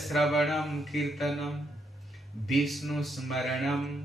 श्रवणं, कीर्तनं, विष्णुस्मरणं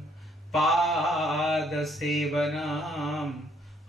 पादसेवनम्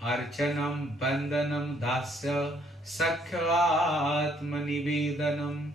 अर्चनं, वन्दनं, दास्य सख्यात्मनिवेदनम्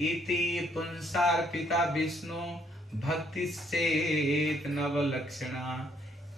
इति पुंसार्पिता विष्णु, भक्तिश्चेत् नवलक्षणा,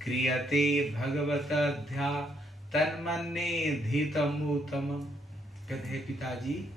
क्रियते भगवतध्या तन्मन्ये धीतमूतमम् कहते पिताजी।